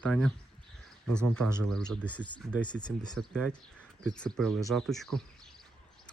Вітання. Розвантажили вже 1075, підцепили жаточку.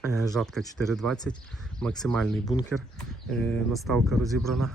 Е, Жатка 420, максимальний бункер. Е, Наставка розібрана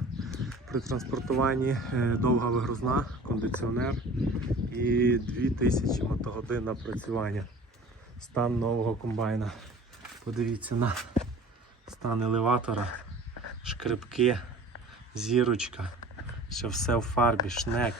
при транспортуванні, Е, довга вигрузна, кондиціонер і 2000 мотогодин напрацювання. Стан нового комбайна. Подивіться на стан елеватора, шкребки, зірочка. Ще все в фарбі, шнек.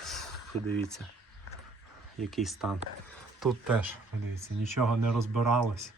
Подивіться, який стан. Тут теж, подивіться, нічого не розбиралось,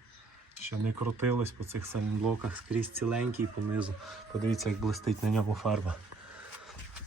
ще не крутилось по цих салінблоках, скрізь ціленький понизу. Подивіться, як блистить на ньому фарба.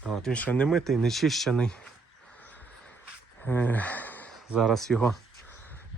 От, він ще не митий, не чищений. Е, зараз його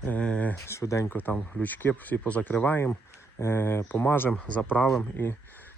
е, швиденько там лючки всі позакриваємо, е, помажемо, заправимо і,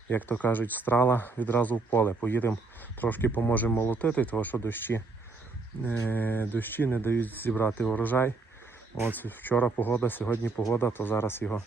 як то кажуть, страла відразу в поле. Поїдемо трошки поможемо молотити, тому що дощі, дощі не дають зібрати урожай. От вчора погода, сьогодні погода, то зараз його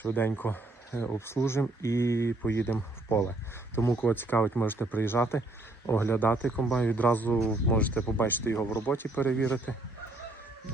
швиденько е, обслужимо і поїдемо в поле. Тому, кого цікавить, можете приїжджати, оглядати комбайн. Відразу можете побачити його в роботі, перевірити.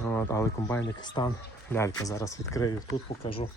От, але комбайник стан. Лялька зараз відкрию, тут покажу.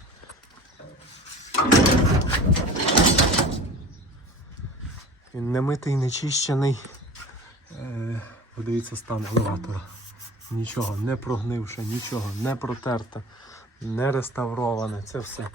Він не митий, не чищений. Е, подивіться стан елеватора. Нічого не прогнивше, нічого не протерте, не реставроване. Це все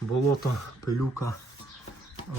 болото, пилюка.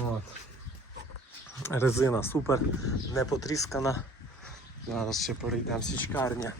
От. Резина супер, не потріскана. Зараз ще перейдемо січкарня.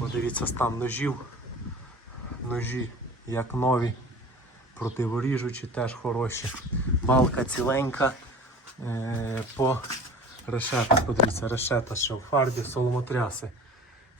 Подивіться стан ножів. Ножі як нові, противоріжучі теж хороші. Балка ціленька. Е, по решетах, подивіться, решета ще в фарбі, соломотряси.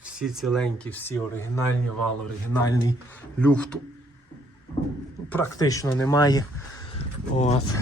Всі ціленькі, всі оригінальні, вал оригінальний, люфту практично немає. От.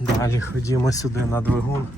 Далі ходімо сюди на двигун.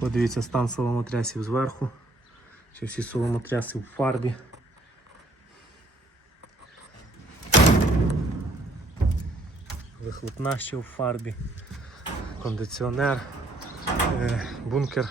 Подивіться стан соломотрясів зверху. Чи всі соломотряси в фарбі. Вихлопна ще в фарбі, кондиціонер, е, бункер.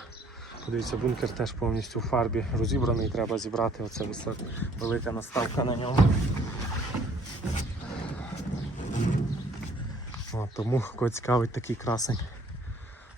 Подивіться, бункер теж повністю в фарбі розібраний, треба зібрати. Оце велика наставка на ньому. О, тому кого такий красень,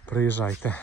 приїжджайте,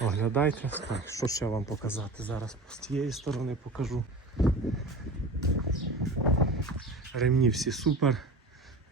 оглядайте. Так, що ще вам показати? Зараз з тієї сторони покажу. Ремні всі супер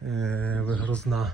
вигрузна.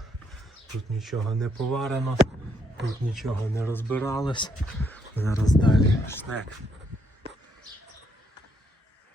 Тут нічого не поварено, тут нічого не розбиралось. Зараз далі шнек.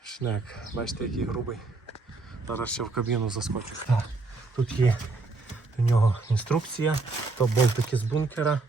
Шнек. Бачите, який грубий. Зараз ще в кабіну заскочу. Так, Тут є у нього інструкція, то болтики з бункера.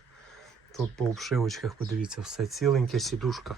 Тут по обшивочках, подивіться, все ціленьке, сідушка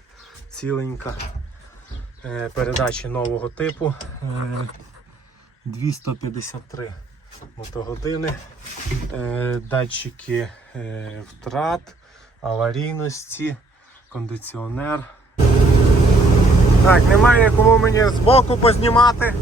ціленька. Е, Передачі нового типу. Е, 253 мотогодини, е, датчики е, втрат, аварійності, кондиціонер. Так, немає кому мені збоку познімати,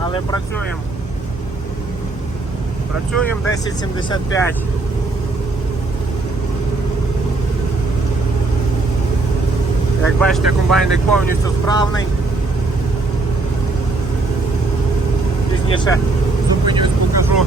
але працюємо. Працюємо 1075. Як бачите, комбайник повністю справний. Пізніше зупинюсь, покажу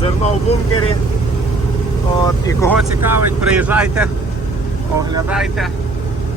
зерно в бункері. От, і кого цікавить, приїжджайте, оглядайте.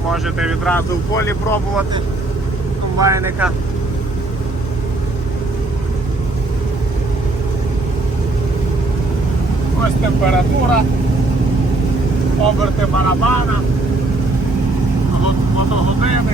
Можете відразу в полі пробувати комбайника. Ось температура, оберти барабана, мотогодини.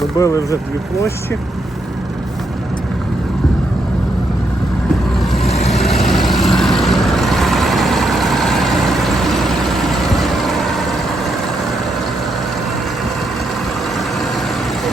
Зробили вже дві площі.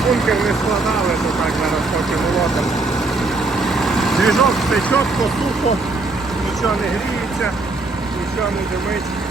Бункер не складали, то так зараз поки молотом. Двіжок все чітко, нічого не гріється, нічого не димить.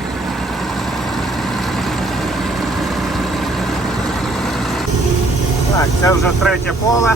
Так, це вже третє поле.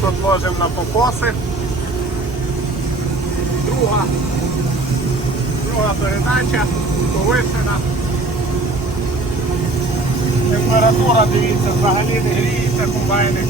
Тут ложимо на покоси. Друга. Друга передача, повишена. Температура, дивіться, взагалі не гріється комбайник.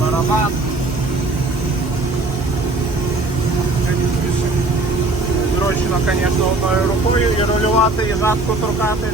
Барабан. Зручно, звісно, одною рукою і рулювати, і жатку торкати.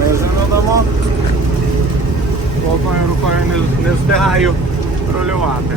Резину дамо. Одною рукою не, не встигаю рулювати.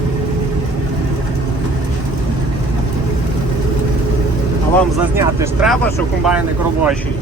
А вам зазняти ж треба, що комбайник робочий.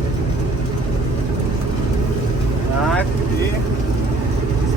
Так, і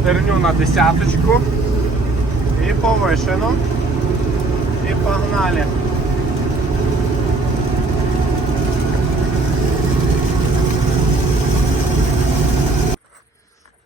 стерню на десяточку. І повишену. І погнали.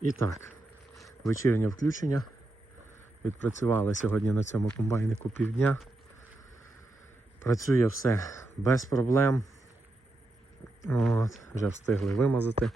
І так, вечірнє включення. Відпрацювали сьогодні на цьому комбайнику півдня. Працює все без проблем. От, вже встигли вимазати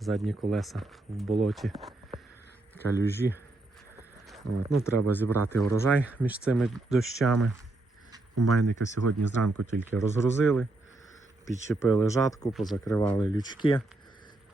задні колеса в болоті, калюжі. От, ну, треба зібрати урожай між цими дощами. Комбайника сьогодні зранку тільки розгрузили, підчепили жатку, позакривали лючки,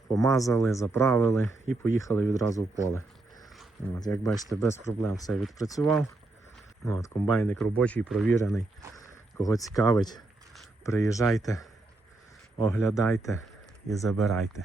помазали, заправили і поїхали відразу в поле. От, як бачите, без проблем все відпрацював. От, комбайник робочий, провірений. Кого цікавить, приїжджайте, оглядайте і забирайте.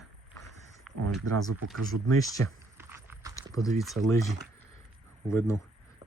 Ось одразу покажу днище. Подивіться, лижі. Видно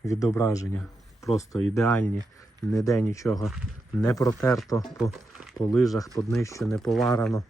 відображення. Просто ідеальні. Ніде нічого не протерто по, по лижах, по днищу не поварено.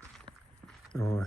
Ой.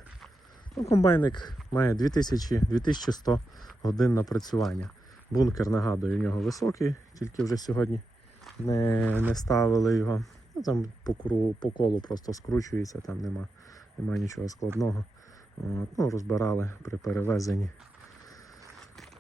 Ну, комбайник має 2000, 2100 годин напрацювання. Бункер, нагадую, у нього високий, тільки вже сьогодні не, не ставили його. Ну, там по, кругу, по колу просто скручується, там нема, нема нічого складного. От, ну, розбирали при перевезенні,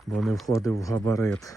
бо не входив в габарит.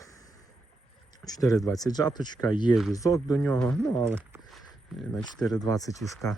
4,20 жаточка, є візок до нього, ну але на 4,20 візка,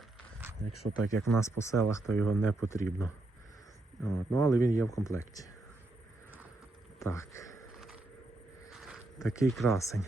якщо так як в нас по селах, то його не потрібно. От, ну, але він є в комплекті. Так. Такий красень.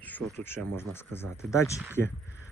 Що тут ще можна сказати? Датчики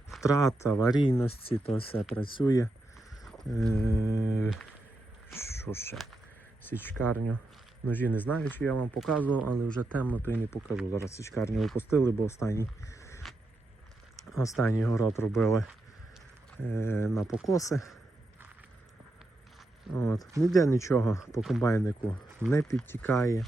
втрат, аварійності, то все працює. Е, Що ще? Січкарню. Ножі не знаю, чи я вам показував, але вже темно, то й не покажу. Зараз січкарню опустили, бо останній, останній город робили е, на покоси. От. Ніде нічого по комбайнику не підтікає,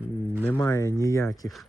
немає ніяких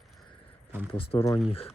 там посторонніх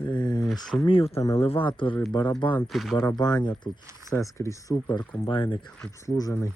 е, шумів, там елеватори, барабан, тут барабаня, тут все скрізь супер, комбайник обслужений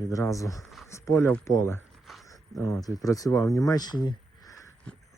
відразу з поля в поле. От, відпрацював в Німеччині.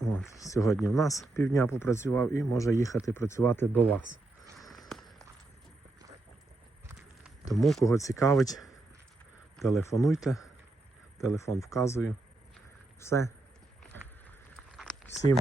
От, сьогодні в нас півдня попрацював і може їхати працювати до вас. Тому кого цікавить, телефонуйте, телефон вказую. Все. Всім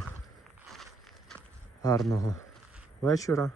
гарного вечора.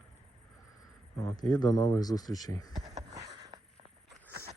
От, і до нових зустрічей.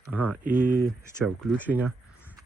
Ага, і ще включення.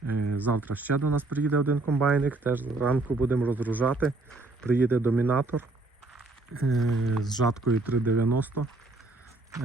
Е, Завтра ще до нас приїде один комбайник, теж зранку будемо розгружати. Приїде домінатор е, з жаткою 390. Е,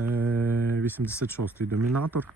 86-й домінатор.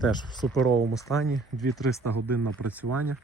Теж в суперовому стані. 2-300 годин напрацювання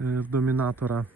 е, в домінатора.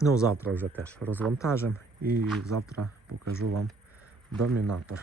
Ну, завтра вже теж розвантажимо і завтра покажу вам домінатор.